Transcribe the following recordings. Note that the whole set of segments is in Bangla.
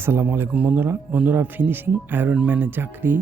আসসালামু আলাইকুম বন্ধুরা। বন্ধুরা ফিনিশিং আয়রন ম্যানের চাকরি।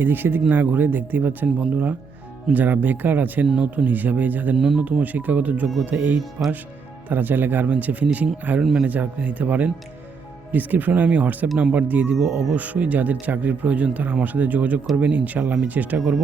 এদিক সেদিক না ঘুরে দেখতেই পাচ্ছেন বন্ধুরা, যারা বেকার আছেন, নতুন হিসাবে, যাদের ন্যূনতম শিক্ষাগত যোগ্যতা এইট পাস, তারা চাইলে গার্মেন্টসে ফিনিশিং আয়রন ম্যানের চাকরি নিতে পারেন। ডিসক্রিপশনে আমি হোয়াটসঅ্যাপ নাম্বার দিয়ে দিব। অবশ্যই যাদের চাকরির প্রয়োজন, তারা আমার সাথে যোগাযোগ করবেন। ইনশাল্লাহ আমি চেষ্টা করব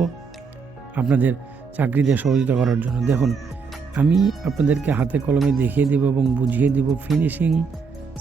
আপনাদের চাকরিতে সহযোগিতা করার জন্য। দেখুন, আমি আপনাদেরকে হাতে কলমে দেখিয়ে দেব এবং বুঝিয়ে দেব ফিনিশিং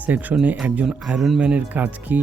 সেকশনে একজন আয়রনম্যানের কাজ কি?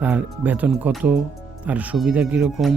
তার বেতন কত? তার সুবিধা কীরকম?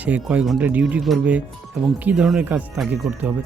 সে কয় ঘণ্টা ডিউটি করবে? এবং কি ধরনের কাজ তাকে করতে হবে?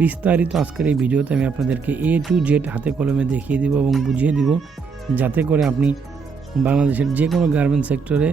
বিস্তারিত আজকের এই ভিডিওতে আমি আপনাদেরকে এ টু জেড হাতে কলমে দেখিয়ে দিব এবং বুঝিয়ে দিব, যাতে করে আপনি বাংলাদেশের যে কোনো গার্মেন্টস সেক্টরে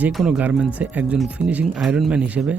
যে কোনো গার্মেন্টসে একজন ফিনিশিং আয়রনম্যান হিসেবে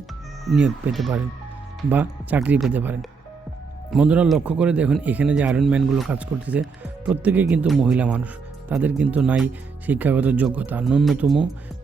নিয়োগ পেতে পারেন বা চাকরি পেতে পারেন। বন্ধুরা, লক্ষ্য করে দেখুন, এখানে যে আয়রন ম্যানগুলো কাজ করতেছে প্রত্যেকে কিন্তু মহিলা মানুষ। তাদের কিন্তু নাই শিক্ষাগত যোগ্যতা। ন্যূনতম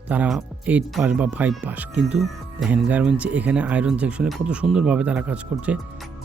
তারা এইট পাস বা ফাইভ পাস কিন্তু দেখেন গার্মেন্টসে এখানে আয়রন সেকশনে কত সুন্দরভাবে তারা কাজ করছে।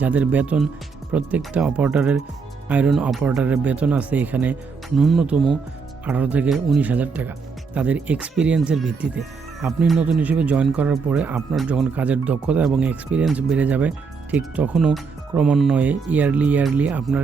যাদের বেতন, প্রত্যেকটা অপারেটরের আয়রন অপারেটরের বেতন আছে এখানে ন্যূনতম আঠারো থেকে উনিশ হাজার টাকা। তাদের এক্সপিরিয়েন্সের ভিত্তিতে। আপনি নতুন হিসেবে জয়েন করার পরে আপনার যখন কাজের দক্ষতা এবং এক্সপিরিয়েন্স বেড়ে যাবে, ঠিক তখনও ক্রমান্বয়ে ইয়ারলি ইয়ারলি আপনার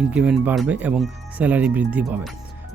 ইনক্রিমেন্ট বাড়বে এবং স্যালারি বৃদ্ধি পাবে।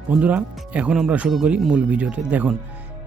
বন্ধুরা, এখন আমরা শুরু করি মূল ভিডিওতে। দেখুন,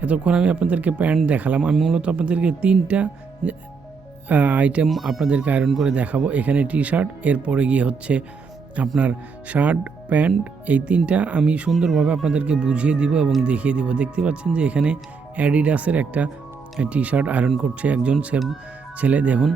এতক্ষণ আমি আপনাদেরকে প্যান্ট দেখালাম। আমি মূলত আপনাদেরকে তিনটা আইটেম আপনাদেরকে আয়রন করে দেখাবো। এখানে টি শার্ট এরপরে গিয়ে হচ্ছে আপনার শার্ট প্যান্ট এই তিনটা আমি সুন্দরভাবে আপনাদেরকে বুঝিয়ে দিব এবং দেখিয়ে দিব। দেখতে পাচ্ছেন যে এখানে অ্যাডিডাসের একটা টি শার্ট আয়রন করছে একজন ছেলে। দেখুন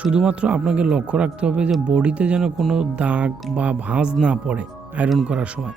শুধুমাত্র আপনাকে লক্ষ্য রাখতে হবে যে বডিতে যেন কোনো দাগ বা ভাঁজ না পড়ে আয়রন করার সময়।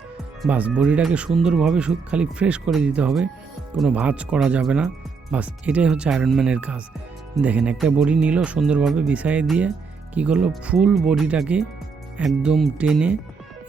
বাস, বডিটাকে সুন্দরভাবে খালি ফ্রেশ করে দিতে হবে, কোনো ভাঁজ করা যাবে না। বাস, এটাই হচ্ছে আয়রনম্যানের কাজ। দেখেন, একটা বডি নিল, সুন্দরভাবে বিছাইয়ে দিয়ে কি করল? ফুল বডিটাকে একদম টেনে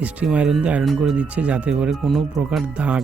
স্টিম আয়রন দিয়ে আয়রন করে দিচ্ছে যাতে করে কোনো প্রকার দাগ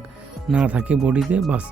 না থাকে বডিতে। বাস,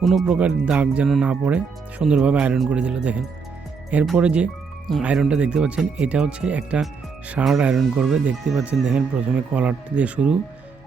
কোনো প্রকার দাগ যেন না পড়ে, সুন্দরভাবে আয়রন করে দিল। দেখেন, এরপরে যে আয়রনটা দেখতে পাচ্ছেন, এটা হচ্ছে একটা শার্ট আয়রন করবে। দেখতে পাচ্ছেন, দেখেন প্রথমে কলারটা দিয়ে শুরু,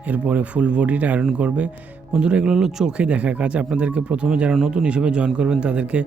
এরপরে ফুল বডিটা আয়রন করবে। বন্ধুরা, এগুলো হলো চোখে দেখা কাজ। আপনাদেরকে প্রথমে যারা নতুন হিসেবে জয়েন করবেন, তাদেরকে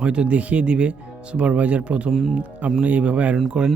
হয়তো দেখিয়ে দিবে। সুপারভাইজার প্রথম আপনি এইভাবে আয়রন করেন।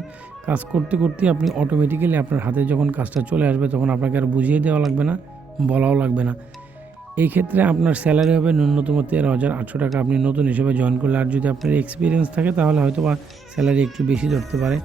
কাজ করতে করতে আপনি অটোমেটিক্যালি আপনার হাতে যখন কাজটা চলে আসবে, তখন আপনাকে আর বুঝিয়ে দেওয়া লাগবে না, বলাও লাগবে না। এই ক্ষেত্রে আপনার স্যালারি হবে ন্যূনতম তেরো হাজার আটশো টাকা। আপনি নতুন হিসেবে জয়েন করলে আর যদি আপনার এক্সপিরিয়েন্স থাকে, তাহলে হয়তো বা স্যালারি একটু বেশি ধরতে পারে।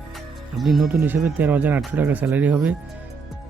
আপনি নতুন হিসেবে তেরো হাজার আটশো টাকা স্যালারি হবে।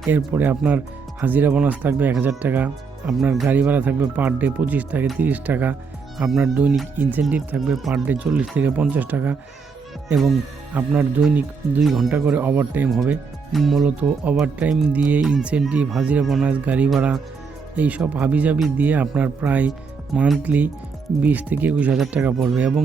এরপরে আপনার হাজিরা বোনাস থাকবে এক হাজার টাকা। আপনার গাড়ি ভাড়া থাকবে পার ডে পঁচিশ থেকে তিরিশ টাকা। আপনার দৈনিক ইনসেন্টিভ থাকবে পার ডে চল্লিশ থেকে পঞ্চাশ টাকা। এবং আপনার দৈনিক দুই ঘণ্টা করে ওভার টাইম হবে। মূলত ওভার টাইম দিয়ে ইনসেন্টিভ হাজিরা বোনাস গাড়ি ভাড়া এই সব হাবিজাবি দিয়ে আপনার প্রায় মান্থলি বিশ থেকে একুশ হাজার টাকা পড়বে এবং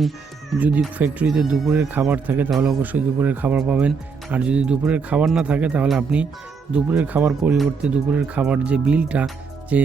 যদি ফ্যাক্টরিতে দুপুরের খাবার থাকে তাহলে অবশ্যই দুপুরের খাবার পাবেন। আর যদি দুপুরের খাবার না থাকে তাহলে আপনি দুপুরের খাবার পরিবর্তে দুপুরের খাবার যে বিলটা যে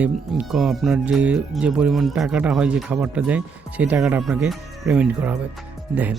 আপনার যে যে পরিমাণ টাকাটা হয় যে খাবারটা দেয়, সেই টাকাটা আপনাকে পেমেন্ট করা হবে। দেখেন,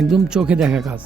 একদম চোখে দেখা কাজ।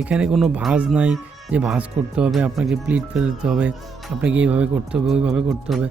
এখানে কোনো ভাঁজ নাই যে ভাঁজ করতে হবে, আপনাকে প্লিট ফেলতে হবে, আপনাকে এইভাবে করতে হবে, ওইভাবে করতে হবে।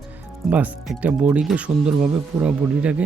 বাস, একটা বডিকে সুন্দরভাবে পুরো বডিটাকে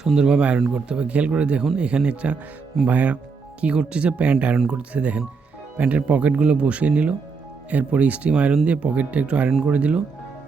সুন্দরভাবে আয়রন করতে হবে। খেয়াল করে দেখুন, এখানে একটা ভায়া কী করতেছে প্যান্ট আয়রন করতেছে, দেখেন। প্যান্টের পকেটগুলো বসিয়ে নিল, এরপরে স্টিম আয়রন দিয়ে পকেটটা একটু আয়রন করে দিল,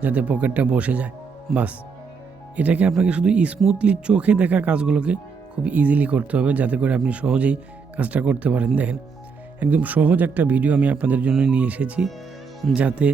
যাতে পকেটটা বসে যায়। বাস, এটাকে আপনাকে শুধু স্মুথলি চোখে দেখা কাজগুলোকে খুব ইজিলি করতে হবে, যাতে করে আপনি সহজেই কাজটা করতে পারেন। দেখেন একদম সহজ একটা ভিডিও আমি আপনাদের জন্য নিয়ে এসেছি, যাতে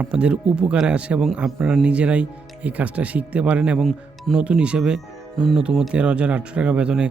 আপনাদের উপকারে আসে এবং আপনারা নিজেরাই এই কাজটা শিখতে পারেন এবং নতুন হিসেবে ন্যূনতম তেরো হাজার আটশো টাকা বেতনে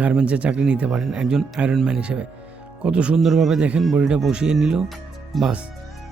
গার্মেন্টসে চাকরি নিতে পারেন একজন আয়রনম্যান হিসেবে। কত সুন্দরভাবে দেখেন, বডিটা বসিয়ে নিল, বাস।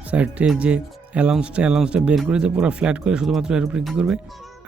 সাইডে যে অ্যালাউন্সটা অ্যালাউন্সটা বের করে দিয়ে পুরো ফ্ল্যাট করে শুধুমাত্র এর উপরে কী করবে?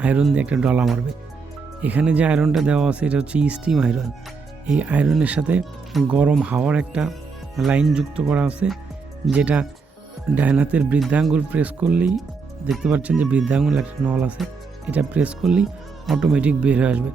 আয়রন দিয়ে একটা ডলা মারবে। এখানে যে আয়রনটা দেওয়া আছে, এটা হচ্ছে স্টিম আয়রন এই আয়রনের সাথে গরম হাওয়ার একটা লাইন যুক্ত করা আছে, যেটা ডান হাতের বৃদ্ধাঙ্গুল প্রেস করলেই দেখতে পাচ্ছেন যে বৃদ্ধাঙ্গুল একটা নল আছে, এটা প্রেস করলেই অটোমেটিক বের হয়ে আসবে।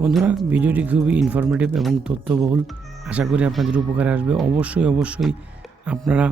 বন্ধুরা, ভিডিওটি খুবই ইনফরমেটিভ এবং তথ্যবহুল। আশা করি আপনাদের উপকারে আসবে। অবশ্যই অবশ্যই আপনারা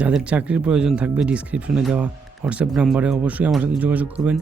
যাদের চাকরির প্রয়োজন থাকবে ডিসক্রিপশনে দেওয়া হোয়াটসঅ্যাপ নাম্বারে অবশ্যই আমার সাথে যোগাযোগ করবেন।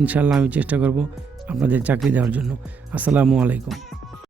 ইনশাল্লাহ আমি চেষ্টা করব আপনাদের চাকরি দেওয়ার জন্য। আসসালামু আলাইকুম।